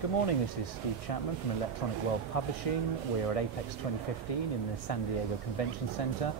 Good morning, this is Steve Chapman from Electronic World Publishing. We're at APEX 2015 in the San Diego Convention Center,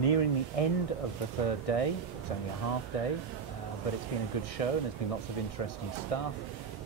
nearing the end of the third day. It's only a half day, uh, but it's been a good show and there's been lots of interesting stuff.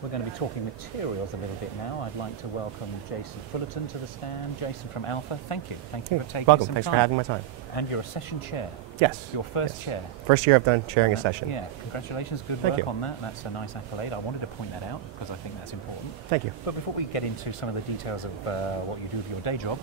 We're going to be talking materials a little bit now. I'd like to welcome Jason Fullerton to the stand. Jason from Alpha, thank you. Thank you for taking Welcome. Thanks time. for having my time. And you're a session chair. Yes. Your first yes. chair. First year I've done chairing a Uh, session. Yeah, congratulations, good Thank work you. on that. That's a nice accolade. I wanted to point that out because I think that's important. Thank you. But before we get into some of the details of uh, what you do with your day job,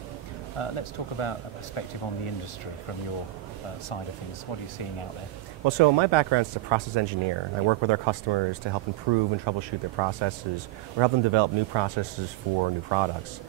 uh, let's talk about a perspective on the industry from your uh, side of things. What are you seeing out there? Well, so my background is a process engineer, and I work with our customers to help improve and troubleshoot their processes or help them develop new processes for new products.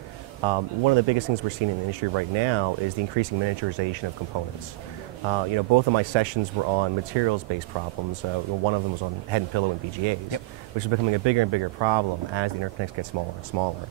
Um, one of the biggest things we're seeing in the industry right now is the increasing miniaturization of components. Uh, you know, both of my sessions were on materials-based problems. Uh, one of them was on head and pillow and BGAs, Yep. which is becoming a bigger and bigger problem as the interconnects get smaller and smaller.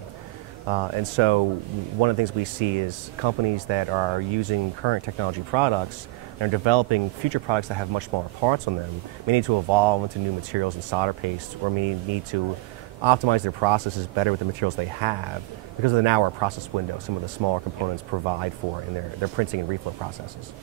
Uh, and so one of the things we see is companies that are using current technology products and are developing future products that have much smaller parts on them may need to evolve into new materials and solder paste or may need to optimize their processes better with the materials they have because of the narrower process window some of the smaller components provide for in their, their printing and reflow processes.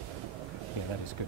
Yeah, that is good.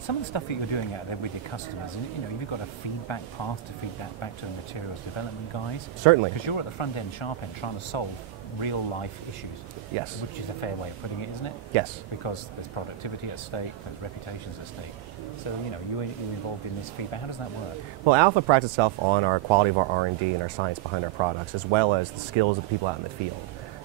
Some of the stuff that you're doing out there with your customers, and, you know, you've got a feedback path to feed that back to the materials development guys. Certainly. Because you're at the front end, sharp end, trying to solve real life issues. Yes. Which is a fair way of putting it, isn't it? Yes. Because there's productivity at stake, there's reputations at stake. So, you know, you, you're involved in this feedback. How does that work? Well, Alpha prides itself on our quality of our R&D and our science behind our products, as well as the skills of the people out in the field.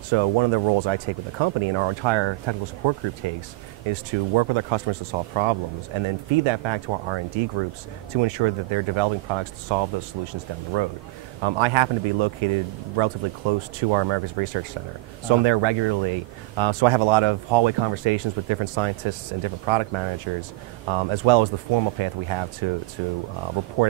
So one of the roles I take with the company and our entire technical support group takes is to work with our customers to solve problems and then feed that back to our R&D groups to ensure that they're developing products to solve those solutions down the road. Um, I happen to be located relatively close to our America's Research Center, so I'm there regularly. Uh, so I have a lot of hallway conversations with different scientists and different product managers, um, as well as the formal path we have to, to uh, report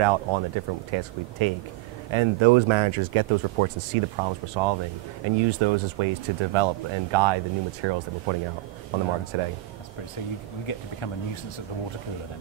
out on the different tasks we take. And those managers get those reports and see the problems we're solving and use those as ways to develop and guide the new materials that we're putting out on the market today. That's pretty. So you, you get to become a nuisance at the water cooler then.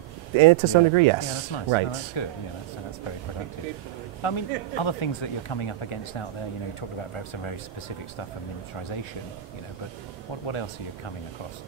And to some Yeah. degree, yes. Yeah, that's nice. Right. No, that's good. Yeah, that's, that's very productive. I mean, other things that you're coming up against out there, you know, you talked about perhaps some very specific stuff for miniaturization, you know, but what, what else are you coming across?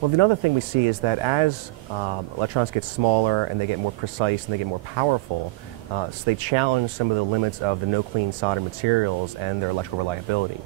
Well, another thing we see is that as um, electronics get smaller and they get more precise and they get more powerful, uh, so they challenge some of the limits of the no clean solder materials and their electrical reliability.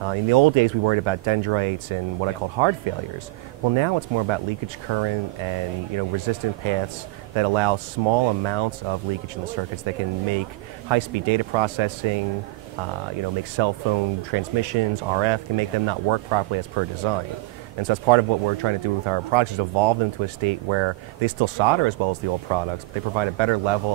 Uh, in the old days, we worried about dendrites and what I called hard failures. Well, now it's more about leakage current and you know resistant paths that allow small amounts of leakage in the circuits that can make high-speed data processing, uh, you know, make cell phone transmissions, RF, can make them not work properly as per design. And so that's part of what we're trying to do with our products is evolve them to a state where they still solder as well as the old products, but they provide a better level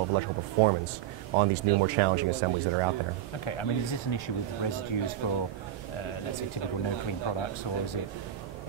of electrical performance on these new, more challenging assemblies that are out there. Okay, I mean, is this an issue with residues for, uh, let's say, typical no clean products, or is it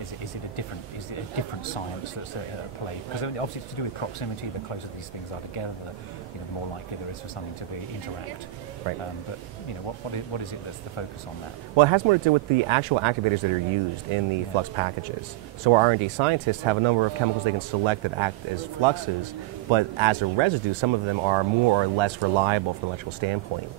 is it, is it a different is it a different science that's at play? Because obviously it's to do with proximity. The closer these things are together, the, you know, the more likely there is for something to be interact. Right. Um, but you know, what, what, is, what is it that's the focus on that? Well, it has more to do with the actual activators that are used in the flux packages. So our R&D scientists have a number of chemicals they can select that act as fluxes, but as a residue, some of them are more or less reliable from an electrical standpoint.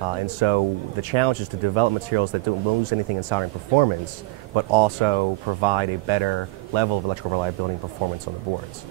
Uh, and so the challenge is to develop materials that don't lose anything in soldering performance, but also provide a better level of electrical reliability and performance on the boards.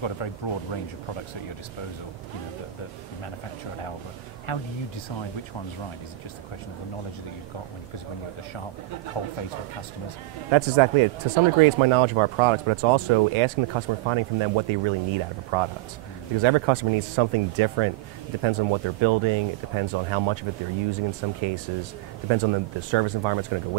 You, you've got a very broad range of products at your disposal, you know, that, that you manufacture at Alpha. How do you decide which one's right? Is it just a question of the knowledge that you've got when, because when you're at the sharp, cold face with customers? That's exactly it. To some degree, it's my knowledge of our products, but it's also asking the customer, finding from them what they really need out of a product. Because every customer needs something different. It depends on what they're building. It depends on how much of it they're using in some cases. It depends on the, the service environment it's going to go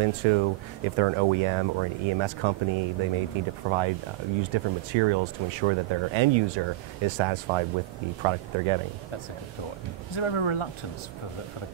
into. If they're an OEM or an EMS company, they may need to provide, uh, use different materials to ensure that their end user is satisfied with the product that they're getting. That's a good thought. Is there ever reluctance for the, for the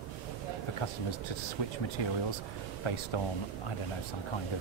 for customers to switch materials based on, I don't know, some kind of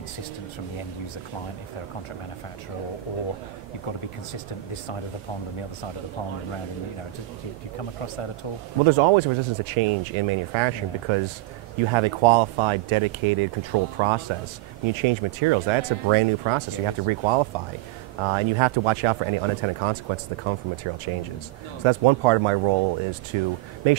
insistence from the end user client if they're a contract manufacturer, or, or you've got to be consistent this side of the pond and the other side of the pond, and rather than, you know, do, do, you come across that at all? Well, there's always a resistance to change in manufacturing because you have a qualified, dedicated, controlled process. When you change materials, that's a brand new process. You have to requalify. Uh, and you have to watch out for any unintended consequences that come from material changes. So that's one part of my role is to make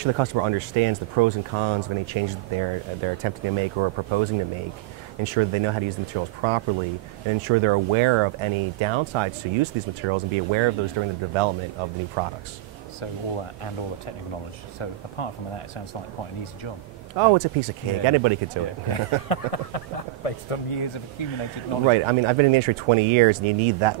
sure the customer understands the pros and cons of any changes that they're, they're attempting to make or are proposing to make, ensure that they know how to use the materials properly, and ensure they're aware of any downsides to use of these materials and be aware of those during the development of the new products. So all that and all the technical knowledge. So apart from that, it sounds like quite an easy job. Oh, it's a piece of cake. Yeah. Anybody could do Yeah. it. Based on years of accumulated knowledge. Right. I mean, I've been in the industry 20 years, and you need that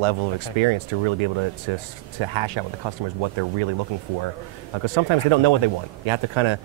level of experience to really be able to, to, to hash out with the customers what they're really looking for. Because sometimes they don't know what they want. You have to kind of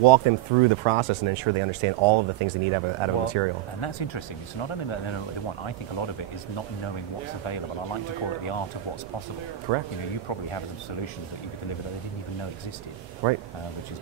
walk them through the process and ensure they understand all of the things they need out of, a- out of a Well, material. And that's interesting. It's not only that they know what they want. I think a lot of it is not knowing what's available. I like to call it the art of what's possible. Correct. You know, you probably have some solutions that you could deliver that they didn't even know existed. Right. Uh, which is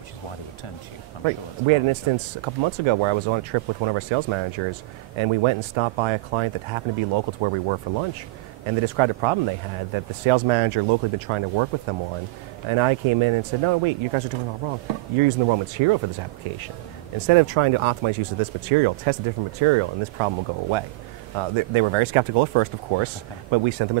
which is why they returned to you. I'm Right. sure We had an instance a couple months ago where I was on a trip with one of our sales managers, and we went and stopped by a client that happened to be local to where we were for lunch. And they described a problem they had that the sales manager locally had been trying to work with them on. And I came in and said, No, wait, you guys are doing it all wrong. You're using the wrong material for this application. Instead of trying to optimize use of this material, test a different material, and this problem will go away. Uh, they, they were very skeptical at first, of course, but we sent them a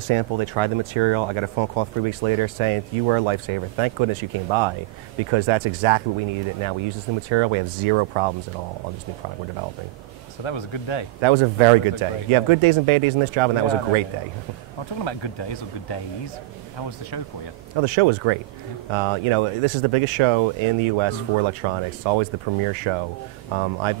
sample. They tried the material. I got a phone call three weeks later saying, You were a lifesaver. Thank goodness you came by because that's exactly what we needed it now. We use this new material. We have zero problems at all on this new product we're developing. So that was a good day. That was a very was good a day. You have good days and bad days in this job, and that was a great day. Well, talking about good days or good days, how was the show for you? Oh, the show was great. Uh, you know, this is the biggest show in the U.S. for electronics. It's always the premier show. Um, I've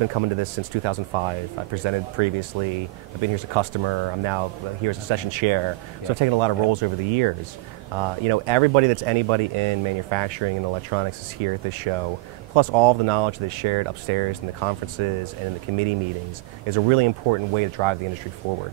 been coming to this since 2005. I presented previously. I've been here as a customer. I'm now here as a session chair. So I've taken a lot of roles over the years. Uh, you know, everybody that's anybody in manufacturing and electronics is here at this show. Plus, all of the knowledge that's shared upstairs in the conferences and in the committee meetings is a really important way to drive the industry forward.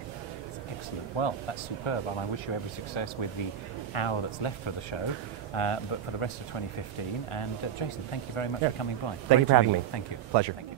Excellent. Well, that's superb, and I wish you every success with the hour that's left for the show, uh, but for the rest of 2015. And uh, Jason, thank you very much Yeah. for coming by. Thank you for having me. Thank you. Pleasure. Thank you.